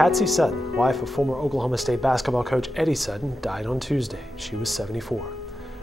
Patsy Sutton, wife of former Oklahoma State basketball coach Eddie Sutton, died on Tuesday. She was 74.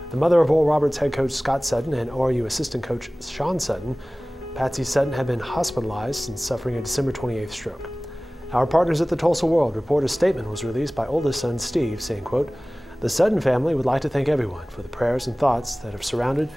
The mother of Oral Roberts head coach Scott Sutton and ORU assistant coach Sean Sutton, Patsy Sutton had been hospitalized since suffering a December 28th stroke. Our partners at the Tulsa World report a statement was released by oldest son Steve saying, quote, The Sutton family would like to thank everyone for the prayers and thoughts that have surrounded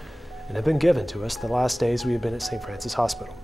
and have been given to us the last days we have been at St. Francis Hospital.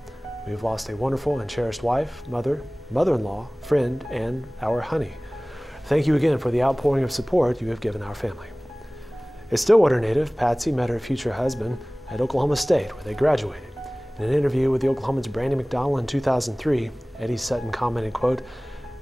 We have lost a wonderful and cherished wife, mother, mother-in-law, friend, and our honey. Thank you again for the outpouring of support you have given our family. A Stillwater native, Patsy met her future husband at Oklahoma State, where they graduated. In an interview with the Oklahoman's Brandy McDonnell in 2003, Eddie Sutton commented, quote,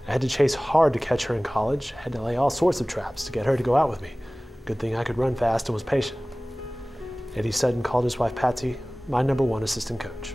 I had to chase hard to catch her in college, had to lay all sorts of traps to get her to go out with me. Good thing I could run fast and was patient. Eddie Sutton called his wife Patsy my number one assistant coach.